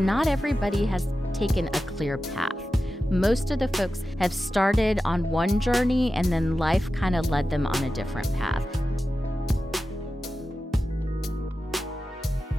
not everybody has taken a clear path. Most of the folks have started on one journey and then life kind of led them on a different path.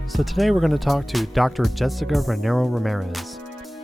So today we're going to talk to Dr. Jessica Ranero Ramirez.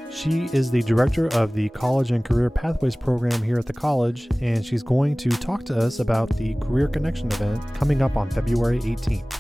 She is the director of the College and Career Pathways program here at the college, and she's going to talk to us about the Career Connection event coming up on February 18th.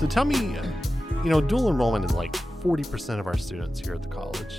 So tell me, you know, dual enrollment is like 40% of our students here at the college,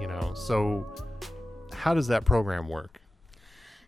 you know, so how does that program work?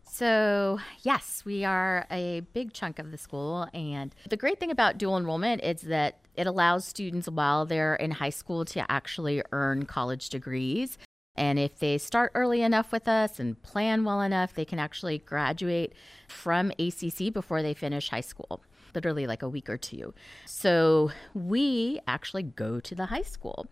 So, yes, we are a big chunk of the school. And the great thing about dual enrollment is that it allows students while they're in high school to actually earn college degrees. And if they start early enough with us and plan well enough, they can actually graduate from ACC before they finish high school literally like a week or two. So we actually go to the high school.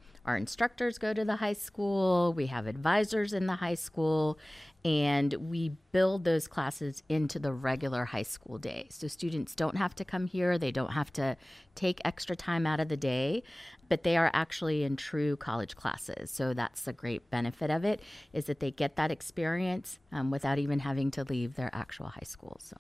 Our instructors go to the high school, we have advisors in the high school, and we build those classes into the regular high school day. So students don't have to come here, they don't have to take extra time out of the day, but they are actually in true college classes. So that's the great benefit of it is that they get that experience um, without even having to leave their actual high school. So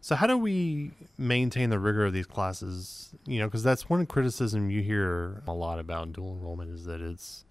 so how do we maintain the rigor of these classes? You know, because that's one criticism you hear a lot about dual enrollment is that it's,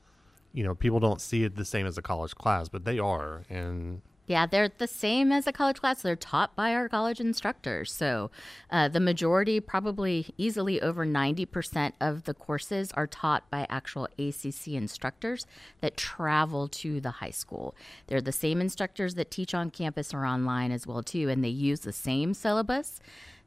you know, people don't see it the same as a college class, but they are, and yeah, they're the same as a college class. They're taught by our college instructors. So uh, the majority, probably easily over 90% of the courses are taught by actual ACC instructors that travel to the high school. They're the same instructors that teach on campus or online as well too, and they use the same syllabus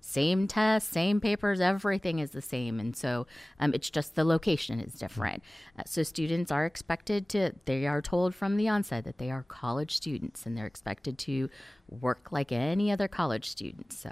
same tests, same papers, everything is the same. And so um, it's just the location is different. Uh, so students are expected to, they are told from the onset that they are college students and they're expected to work like any other college student. So.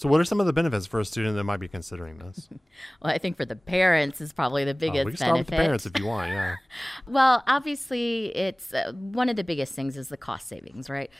So, what are some of the benefits for a student that might be considering this? well, I think for the parents is probably the biggest oh, we can start benefit. with the parents if you want, yeah. well, obviously, it's uh, one of the biggest things is the cost savings, right?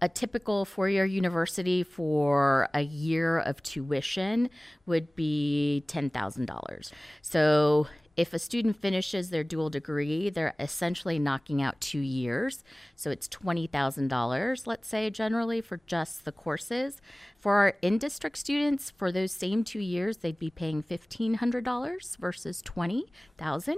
A typical four-year university for a year of tuition would be ten thousand dollars. So if a student finishes their dual degree, they're essentially knocking out two years. So it's $20,000, let's say, generally for just the courses. For our in district students, for those same two years, they'd be paying $1,500 versus 20,000.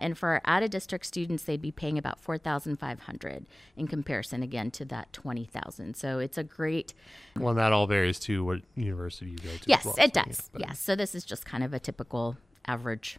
And for our out of district students, they'd be paying about 4,500 in comparison, again, to that 20,000. So it's a great. Well, that all varies to what university you go to. Yes, well, it does. Yes. So this is just kind of a typical average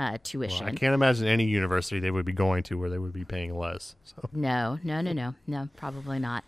uh, tuition. Well, I can't imagine any university they would be going to where they would be paying less. So no, no, no, no, no, probably not.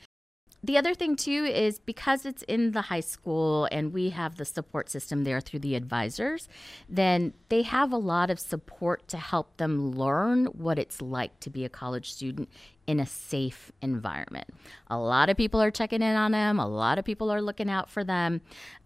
The other thing too is because it's in the high school and we have the support system there through the advisors, then they have a lot of support to help them learn what it's like to be a college student in a safe environment. A lot of people are checking in on them, a lot of people are looking out for them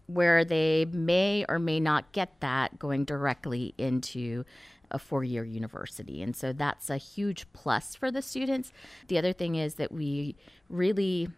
where they may or may not get that going directly into a four year university. And so that's a huge plus for the students. The other thing is that we really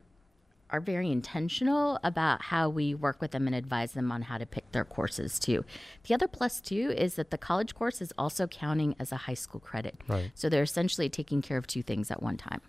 are very intentional about how we work with them and advise them on how to pick their courses too. The other plus too is that the college course is also counting as a high school credit. Right. So they're essentially taking care of two things at one time.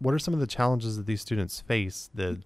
What are some of the challenges that these students face that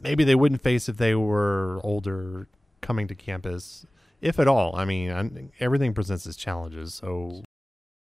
maybe they wouldn't face if they were older coming to campus, if at all. I mean, everything presents its challenges. So,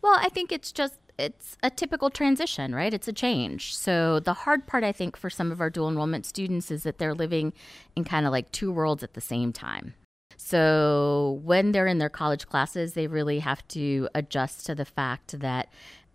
well, I think it's just it's a typical transition, right? It's a change. So the hard part, I think, for some of our dual enrollment students is that they're living in kind of like two worlds at the same time. So when they're in their college classes, they really have to adjust to the fact that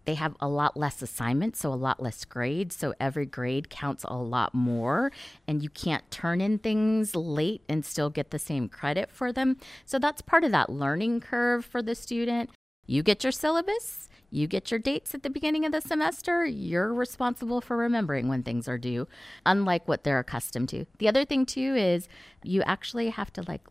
they have a lot less assignments, so a lot less grades. So every grade counts a lot more, and you can't turn in things late and still get the same credit for them. So that's part of that learning curve for the student. You get your syllabus, you get your dates at the beginning of the semester, you're responsible for remembering when things are due, unlike what they're accustomed to. The other thing, too, is you actually have to like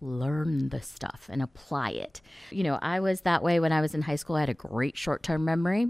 learn the stuff and apply it. You know, I was that way when I was in high school. I had a great short term memory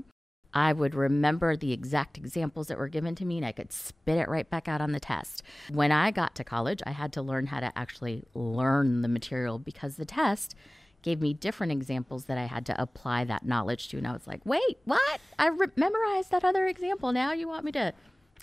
I would remember the exact examples that were given to me and I could spit it right back out on the test. When I got to college, I had to learn how to actually learn the material because the test gave me different examples that I had to apply that knowledge to. And I was like, wait, what? I re- memorized that other example. Now you want me to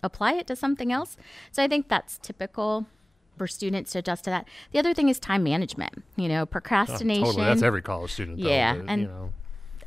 apply it to something else? So I think that's typical for students to adjust to that. The other thing is time management. You know, procrastination. Oh, totally. That's every college student. Though, yeah, but, and you know.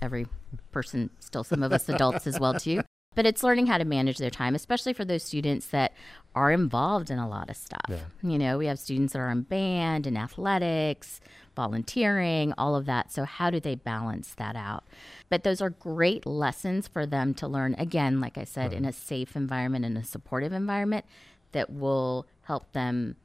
every person, still some of us adults as well too. But it's learning how to manage their time, especially for those students that are involved in a lot of stuff. Yeah. You know, we have students that are in band and athletics, volunteering, all of that. So, how do they balance that out? But those are great lessons for them to learn, again, like I said, right. in a safe environment, in a supportive environment that will help them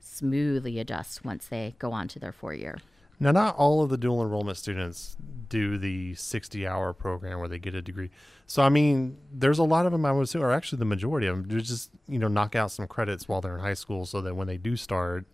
smoothly adjust once they go on to their four year. Now, not all of the dual enrollment students do the 60 hour program where they get a degree. So, I mean, there's a lot of them, I would say, or actually the majority of them, do just, you know, knock out some credits while they're in high school so that when they do start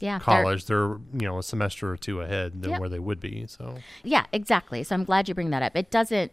yeah, college, they're, they're you know, a semester or two ahead than yep. where they would be. So, yeah, exactly. So, I'm glad you bring that up. It doesn't,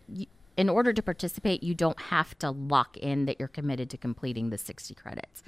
in order to participate, you don't have to lock in that you're committed to completing the 60 credits.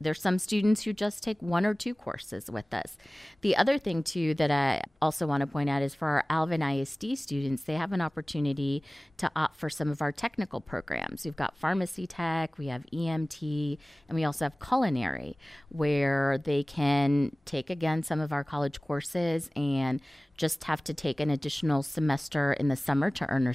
There's some students who just take one or two courses with us. The other thing, too, that I also want to point out is for our Alvin ISD students, they have an opportunity to opt for some of our technical programs. We've got pharmacy tech, we have EMT, and we also have culinary, where they can take again some of our college courses and just have to take an additional semester in the summer to earn their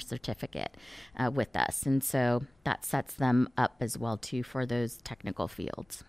certificate uh, with us. And so that sets them up as well too for those technical fields.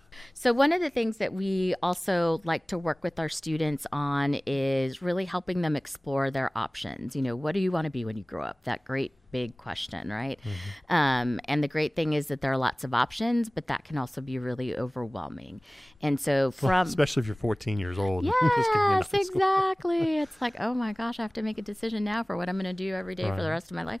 So, one of the things that we also like to work with our students on is really helping them explore their options. You know, what do you want to be when you grow up? That great big question, right? Mm-hmm. Um, and the great thing is that there are lots of options, but that can also be really overwhelming. And so, from well, especially if you're 14 years old, yes, exactly. it's like, oh my gosh, I have to make a decision now for what I'm going to do every day right. for the rest of my life.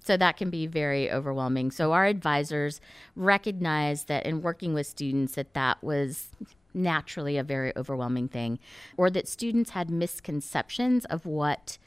So that can be very overwhelming. So our advisors recognize that in working with students, that that was naturally a very overwhelming thing, or that students had misconceptions of what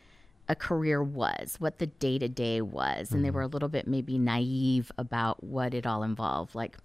a career was, what the day to day was. And mm-hmm. they were a little bit maybe naive about what it all involved. Like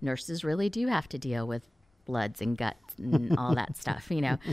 nurses really do have to deal with bloods and guts and all that stuff, you know.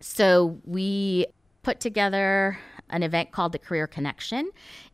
So we put together an event called the Career Connection.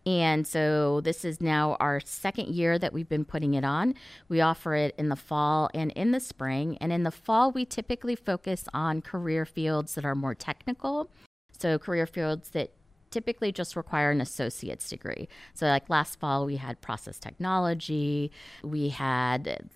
And so this is now our second year that we've been putting it on. We offer it in the fall and in the spring. And in the fall, we typically focus on career fields that are more technical. So, career fields that typically just require an associate's degree. So, like last fall, we had process technology, we had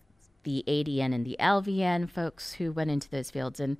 the ADN and the LVN folks who went into those fields. And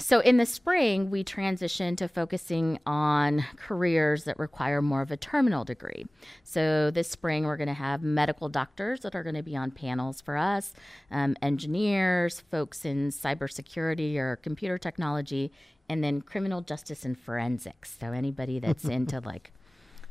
so in the spring, we transitioned to focusing on careers that require more of a terminal degree. So this spring, we're going to have medical doctors that are going to be on panels for us, um, engineers, folks in cybersecurity or computer technology, and then criminal justice and forensics. So anybody that's into like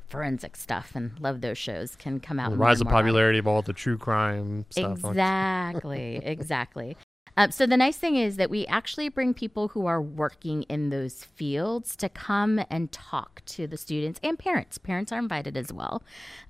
forensic stuff and love those shows can come out. The rise of popularity of all the true crime stuff. Exactly, exactly. Uh, so the nice thing is that we actually bring people who are working in those fields to come and talk to the students and parents. Parents are invited as well,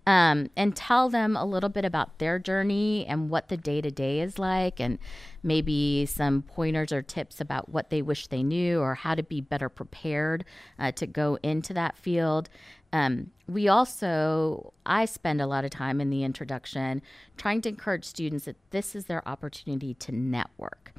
um, and tell them a little bit about their journey and what the day to day is like, and maybe some pointers or tips about what they wish they knew or how to be better prepared uh, to go into that field. Um, we also, I spend a lot of time in the introduction trying to encourage students that this is their opportunity to network.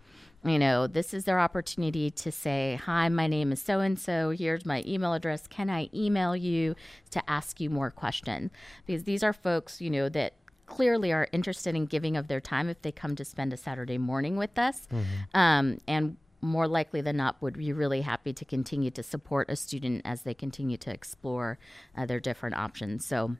You know, this is their opportunity to say, Hi, my name is so and so. Here's my email address. Can I email you to ask you more questions? Because these are folks, you know, that clearly are interested in giving of their time if they come to spend a Saturday morning with us. Mm-hmm. Um, and more likely than not would be really happy to continue to support a student as they continue to explore uh, their different options. So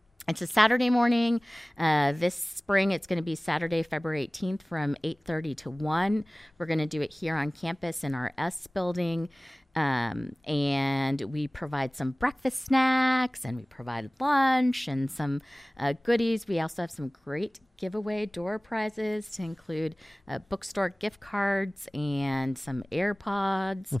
it's a Saturday morning. Uh, this spring, it's going to be Saturday, February 18th from 8.30 to 1. We're going to do it here on campus in our S building. Um, and we provide some breakfast snacks and we provide lunch and some uh, goodies. We also have some great giveaway door prizes to include uh, bookstore gift cards and some AirPods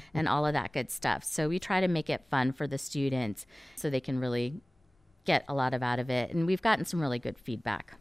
and all of that good stuff. So we try to make it fun for the students so they can really get a lot of out of it. And we've gotten some really good feedback.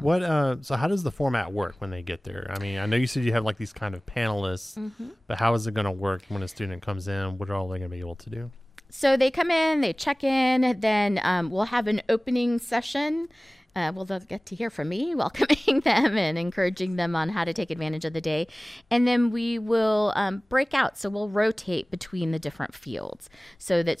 What uh so how does the format work when they get there? I mean, I know you said you have like these kind of panelists, Mm-hmm. but how is it going to work when a student comes in? What are all they going to be able to do? So they come in, they check in, then um, we'll have an opening session. Uh, well, they'll get to hear from me, welcoming them and encouraging them on how to take advantage of the day. And then we will um, break out. So we'll rotate between the different fields so that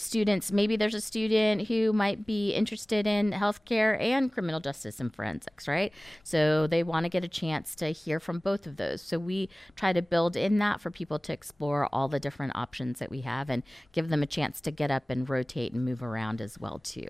students, maybe there's a student who might be interested in healthcare and criminal justice and forensics, right? So they want to get a chance to hear from both of those. So we try to build in that for people to explore all the different options that we have and give them a chance to get up and rotate and move around as well too.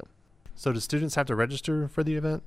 So do students have to register for the event?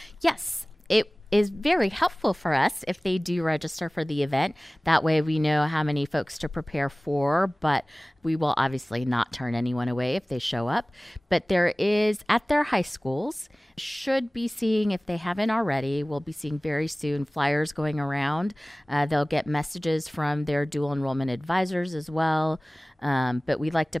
Yes, it is very helpful for us if they do register for the event. That way we know how many folks to prepare for, but we will obviously not turn anyone away if they show up. But there is at their high schools, should be seeing, if they haven't already, we'll be seeing very soon flyers going around. Uh, they'll get messages from their dual enrollment advisors as well. Um, but we like to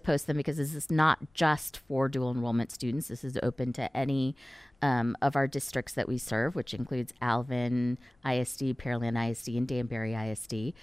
post them because this is not just for dual enrollment students. This is open to any um, of our districts that we serve, which includes Alvin ISD, Pearland ISD, and Danbury ISD.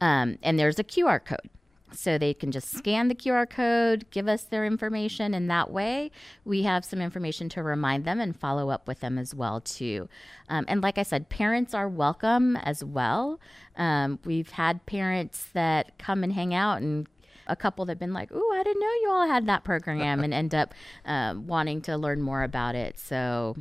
Um, and there's a QR code. So they can just scan the QR code, give us their information, and that way we have some information to remind them and follow up with them as well too. Um, and like I said, parents are welcome as well. Um, we've had parents that come and hang out and a couple that have been like, "Ooh, I didn't know you all had that program," and end up um, wanting to learn more about it. So,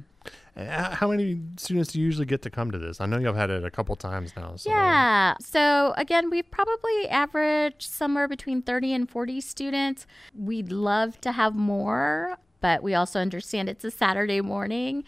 How many students do you usually get to come to this? I know you've had it a couple times now. So yeah. So again, we've probably averaged somewhere between thirty and forty students. We'd love to have more. But we also understand it's a Saturday morning.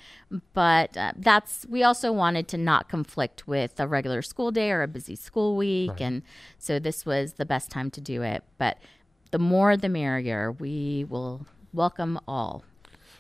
But uh, that's, we also wanted to not conflict with a regular school day or a busy school week. Right. And so this was the best time to do it. But the more the merrier. We will welcome all.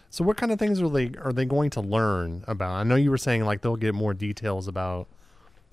So what kind of things are they are they going to learn about? I know you were saying like they'll get more details about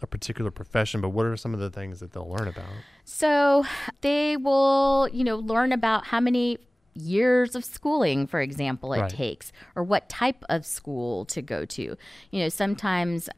a particular profession, but what are some of the things that they'll learn about? So they will, you know, learn about how many years of schooling, for example, it Right. takes, or what type of school to go to. You know, sometimes,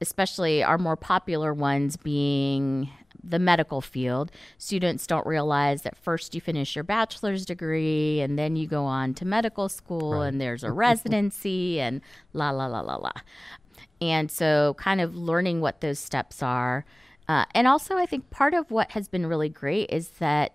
especially our more popular ones being the medical field, students don't realize that first you finish your bachelor's degree and then you go on to medical school Right. and there's a residency and la la la la la. And so, kind of learning what those steps are. Uh, and also, I think part of what has been really great is that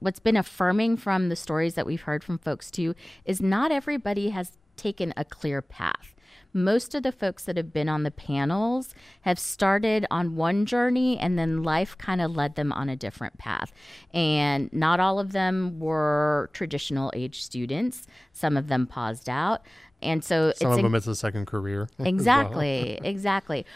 what's been affirming from the stories that we've heard from folks too is not everybody has taken a clear path. Most of the folks that have been on the panels have started on one journey and then life kind of led them on a different path. And not all of them were traditional age students, some of them paused out. And so Some it's of them it's a second career. as well. Exactly, exactly.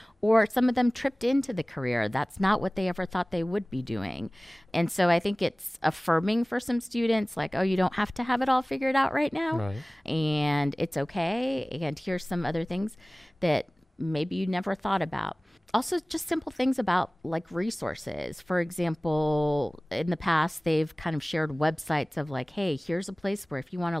Or some of them tripped into the career. That's not what they ever thought they would be doing. And so I think it's affirming for some students like, oh, you don't have to have it all figured out right now. Right. And it's okay. And here's some other things that maybe you never thought about. Also, just simple things about like resources. For example, in the past, they've kind of shared websites of like, hey, here's a place where if you want to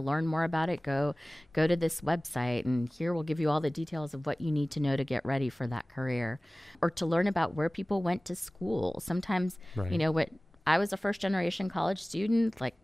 learn more about it, go go to this website, and here we'll give you all the details of what you need to know to get ready for that career, or to learn about where people went to school. Sometimes, Right. you know, what I was a first generation college student, like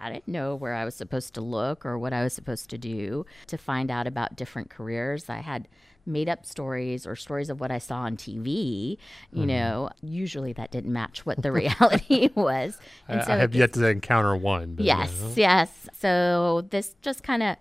I didn't know where I was supposed to look or what I was supposed to do to find out about different careers. I had made up stories or stories of what I saw on TV. You mm-hmm. know, usually that didn't match what the reality was. I, I have yet to encounter one. Yes, you know. yes. So this just kind of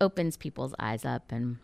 opens people's eyes up and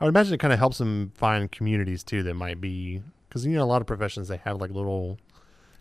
I would imagine it kind of helps them find communities too that might be because you know a lot of professions they have like little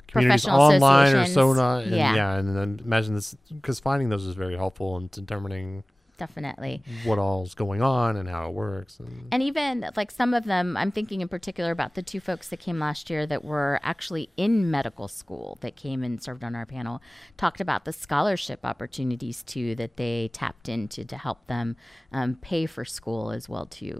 communities online or so. And Yeah. yeah, and then imagine this because finding those is very helpful in determining definitely. what all's going on and how it works. And, And even like some of them, I'm thinking in particular about the two folks that came last year that were actually in medical school that came and served on our panel, talked about the scholarship opportunities too that they tapped into to help them um, pay for school as well too.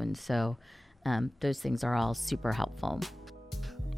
And so um, those things are all super helpful.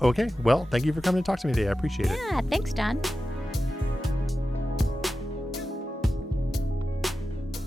Okay, well, thank you for coming to talk to me today. I appreciate it. Yeah, thanks, John.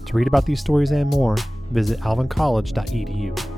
To read about these stories and more, visit alvincollege.edu.